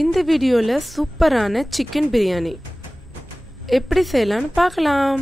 இந்த வீடியோவில் சூப்பரான சிக்கன் பிரியாணி. எப்படி செய்யலான்னு பார்க்கலாம்.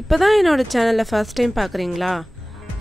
இப்போ தான் என்னோட சேனலை ஃபர்ஸ்ட் டைம் பார்க்குறீங்களா?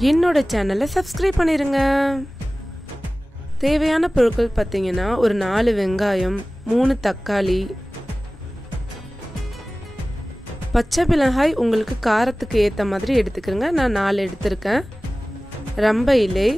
என்னோட சேனலை சப்ஸ்கிரைப் பண்ணிடுங்க தேவையான பொருட்கள் பார்த்தீங்கன்னா ஒரு நாலு வெங்காயம் மூணு தக்காளி பச்சை மிளகாய் உங்களுக்கு காரத்துக்கு ஏற்ற மாதிரி எடுத்துக்கிறேங்க. நான் நாலு எடுத்திருக்கேன். ரம்ப இலை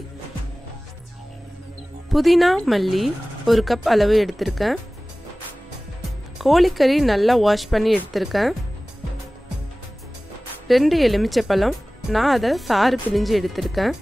புதினா மல்லி ஒரு கப் அளவு எடுத்திருக்கேன். கோழிக்கறி நல்லா வாஷ் பண்ணி எடுத்திருக்கேன். ரெண்டு எலுமிச்சை பழம் நான் அதை சாறு பிழிஞ்சு எடுத்திருக்கேன்.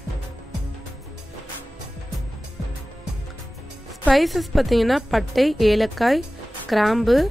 ஸ்பைசஸ் பார்த்தீங்கன்னா பட்டை ஏலக்காய் கிராம்பு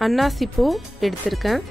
அன்னாசிப்பூ எடுத்திருக்கேன்.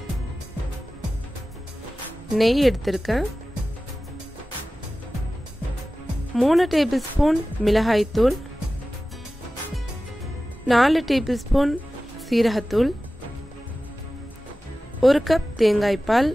நெய் எடுத்திருக்கேன். மூணு டேபிள் ஸ்பூன் மிளகாய்த்தூள். நாலு டேபிள் ஸ்பூன் சீரகத்தூள் ஒரு கப் தேங்காய்பால்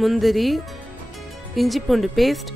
முந்திரி இஞ்சி பூண்டு பேஸ்ட்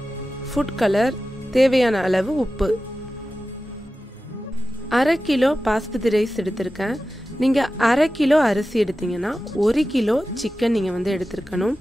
ஃபுட் கலர் தேவையான அளவு உப்பு. அரை கிலோ பாஸ்மதி ரைஸ் எடுத்திருக்கேன். நீங்கள் அரை கிலோ அரிசி எடுத்தீங்கன்னா ஒரு கிலோ சிக்கன் நீங்கள் வந்து எடுத்துருக்கணும்.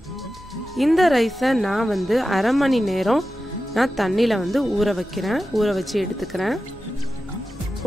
இந்த ரைஸை நான் வந்து அரை மணி நேரம் நான் தண்ணியில் வந்து ஊற வைக்கிறேன். ஊற வச்சு எடுத்துக்கிறேன்.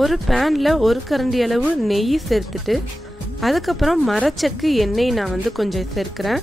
ஒரு பேனில் ஒரு கரண்டி அளவு நெய் சேர்த்துட்டு அதுக்கப்புறம் மரச்சக்கு எண்ணெய் நான் வந்து கொஞ்சம் சேர்க்குறேன்.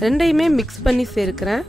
ரெண்டையுமே மிக்ஸ் பண்ணி சேர்க்குறேன்.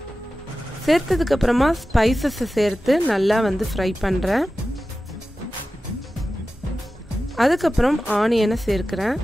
சேர்த்ததுக்கப்புறமா ஸ்பைசஸை சேர்த்து நல்லா வந்து ஃப்ரை பண்ணுறேன் அதுக்கப்புறம் ஆனியனை சேர்க்குறேன்.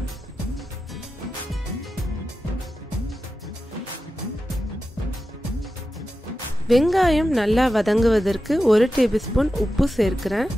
வெங்காயம் நல்லா வதங்குவதற்கு ஒரு டேபிள் ஸ்பூன் உப்பு சேர்க்கிறேன்.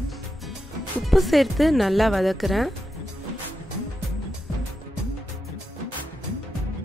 உப்பு சேர்த்து நல்லா வதக்குறேன்.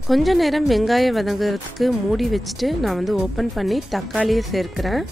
கொஞ்ச நேரம் வெங்காயம் வதங்குறதுக்கு மூடி வச்சுட்டு நான் வந்து ஓப்பன் பண்ணி தக்காளியை சேர்க்கிறேன்.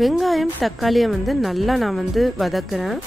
வெங்காயம் தக்காளியை வந்து நல்லா நான் வந்து வதக்குறேன்.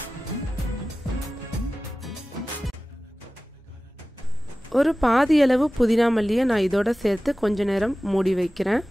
ஒரு பாதி அளவு புதினா மல்லியை நான் இதோட சேர்த்து கொஞ்ச நேரம் மூடி வைக்கிறேன்.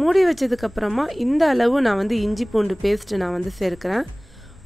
மூடி வச்சதுக்கப்புறமா இந்த அளவு நான் வந்து இஞ்சி பூண்டு பேஸ்ட் நான் வந்து சேர்க்கிறேன்.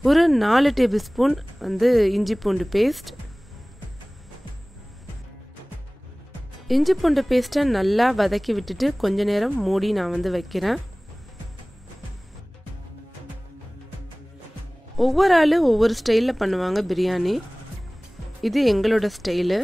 ஒரு நாலு டேபிள் ஸ்பூன் வந்து இஞ்சி பூண்டு பேஸ்ட் இஞ்சி பூண்டு பேஸ்ட்டை நல்லா வதக்கி விட்டுட்டு கொஞ்ச நேரம் மூடி நான் வந்து வைக்கிறேன். ஒவ்வொரு ஆள் ஒவ்வொரு ஸ்டைலில் பண்ணுவாங்க பிரியாணி. இது எங்களோட ஸ்டைலு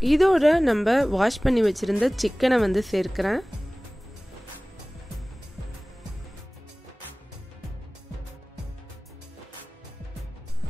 இதோட நம்ம வாஷ் பண்ணி வச்சுருந்த சிக்கனை வந்து சேர்க்குறேன்.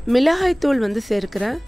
மிளகாய்த்தூள் வந்து சேர்க்குறேன்.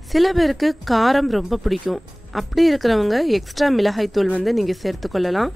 சில பேருக்கு காரம் ரொம்ப பிடிக்கும். அப்படி இருக்கிறவங்க எக்ஸ்ட்ரா மிளகாய்த்தூள் வந்து நீங்கள் சேர்த்துக்கொள்ளலாம்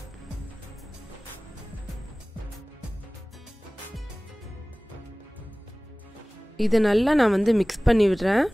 இது நல்லா நான் வந்து மிக்ஸ் பண்ணி விடுறேன்.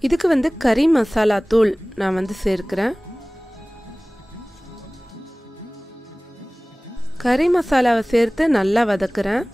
இதுக்கு வந்து கறி மசாலா தூள் நான் வந்து சேர்க்கிறேன். கறி மசாலாவை சேர்த்து நல்லா வதக்குறேன்.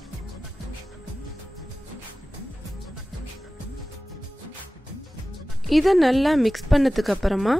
இதை நல்லா மிக்ஸ் பண்ணதுக்கு அப்புறமா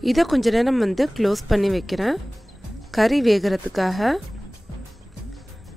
இதை கொஞ்ச நேரம் வந்து க்ளோஸ் பண்ணி வைக்கிறேன். கறி வேகிறதுக்காக.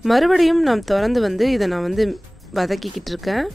மறுபடியும் நான் திறந்து வந்து இதை நான் வந்து வதக்கிக்கிட்டு இருக்கேன்.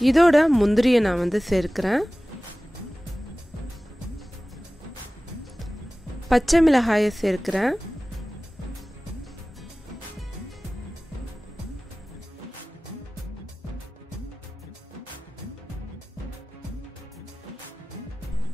இதோட முந்திரியை நான் வந்து சேர்க்கிறேன். பச்சை மிளகாயை சேர்க்கிறேன்.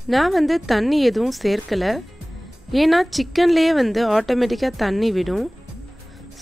நான் வந்து தண்ணி எதுவும் சேர்க்கலை. ஏன்னா சிக்கன்லேயே வந்து ஆட்டோமேட்டிக்காக தண்ணி விடும்.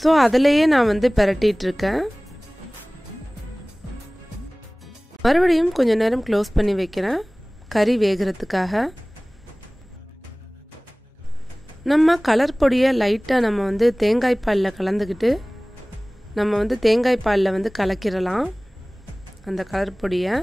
ஸோ அதிலையே நான் வந்து பிரட்டிகிட்ருக்கேன் மறுபடியும் கொஞ்சம் நேரம் க்ளோஸ் பண்ணி வைக்கிறேன். கறி வேகிறதுக்காக. நம்ம கலர் பொடியை லைட்டாக நம்ம வந்து தேங்காய் பாலில் கலந்துக்கிட்டு நம்ம வந்து தேங்காய் பாலில் வந்து கலக்கிடலாம். அந்த கலர் பொடியை.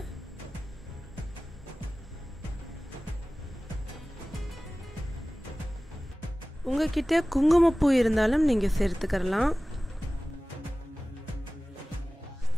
உங்ககிட்ட குங்குமப்பூ இருந்தாலும் நீங்கள் சேர்த்துக்கிறலாம்.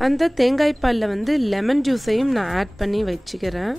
அந்த தேங்காய் பாலில் வந்து லெமன் ஜூஸையும் நான் ஆட் பண்ணி வச்சுக்கிறேன்.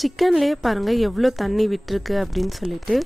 சிக்கன்லேயே பாருங்கள் எவ்வளோ தண்ணி விட்டுருக்கு அப்படின்னு சொல்லிட்டு.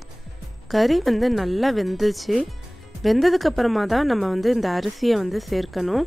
கறி வந்து நல்லா வெந்துச்சு. வெந்ததுக்கப்புறமா தான் நம்ம வந்து இந்த அரிசியை வந்து சேர்க்கணும்.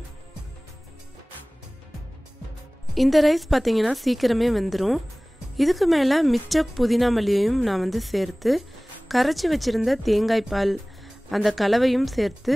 இந்த ரைஸ் பார்த்திங்கன்னா சீக்கிரமே வெந்துடும் இதுக்கு மேலே மிச்ச புதினா மல்லியையும் நான் வந்து சேர்த்து கரைச்சி வச்சுருந்த தேங்காய் பால் அந்த கலவையும் சேர்த்து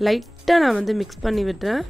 லைட்டாக நான் வந்து மிக்ஸ் பண்ணி விடுறேன்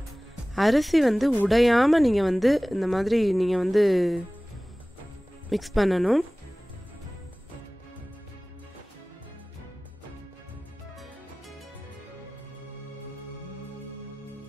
அரிசி வந்து உடையாமல் நீங்கள் வந்து இந்த மாதிரி நீங்கள் வந்து மிக்ஸ் பண்ணணும்.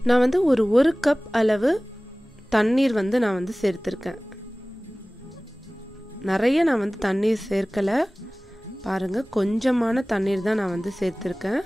நான் வந்து ஒரு ஒரு கப் அளவு தண்ணீர் வந்து நான் வந்து சேர்த்துருக்கேன். நிறைய நான் வந்து தண்ணீர் சேர்க்கலை. பாருங்கள் கொஞ்சமான தண்ணீர் தான் நான் வந்து சேர்த்துருக்கேன்.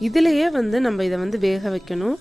இதிலையே வந்து நம்ம இதை வந்து வேக வைக்கணும்.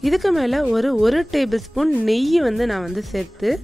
இதுக்கு மேலே ஒரு ஒரு டேபிள் ஸ்பூன் நெய் வந்து நான் வந்து சேர்த்து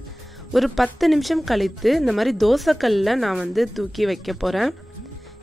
ஒரு பத்து நிமிஷம் கழித்து இந்த மாதிரி தோசைக்கல்லில் நான் வந்து தூக்கி வைக்க போகிறேன்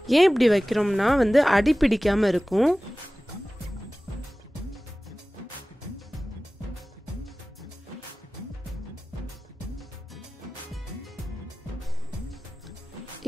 ஏன் இப்படி வைக்கிறோம்னா வந்து அடி பிடிக்காமல் இருக்கும்.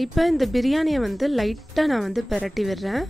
இப்போ இந்த பிரியாணியை வந்து லைட்டாக நான் வந்து பெரட்டி விடுறேன்.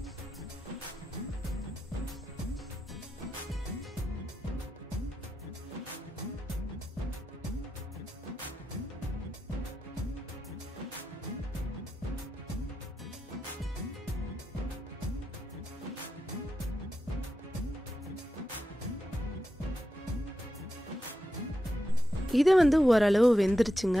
இது வந்து ஓரளவு வெந்துருச்சுங்க.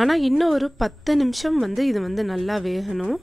ஆனால் இன்னும் ஒரு பத்து நிமிஷம் வந்து இது வந்து நல்லா வேகணும்.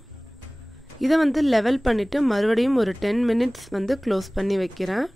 இதை வந்து லெவல் பண்ணிவிட்டு மறுபடியும் ஒரு டென் மினிட்ஸ் வந்து க்ளோஸ் பண்ணி வைக்கிறேன்.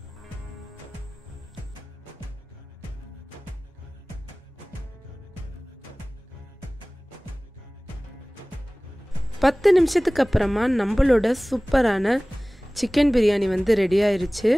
பத்து நிமிஷத்துக்கு அப்புறமா நம்மளோட சூப்பரான சிக்கன் பிரியாணி வந்து ரெடி ஆயிடுச்சு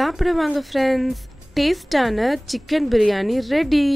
சாப்பிட வாங்க ஃப்ரெண்ட்ஸ் டேஸ்டான சிக்கன் பிரியாணி ரெடி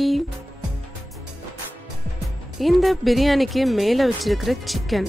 இந்த பிரியாணிக்கு மேலே வச்சிருக்கிற சிக்கன்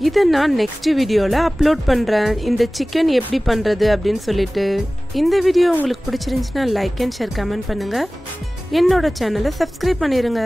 இதை நான் நெக்ஸ்ட் வீடியோவில் அப்லோட் பண்ணுறேன் இந்த சிக்கன் எப்படி பண்ணுறது அப்படின்னு சொல்லிட்டு. இந்த வீடியோ உங்களுக்கு பிடிச்சிருந்துச்சுன்னா லைக் அண்ட் ஷேர் கமெண்ட் பண்ணுங்கள் என்னோட சேனலை சப்ஸ்கிரைப் பண்ணிடுங்க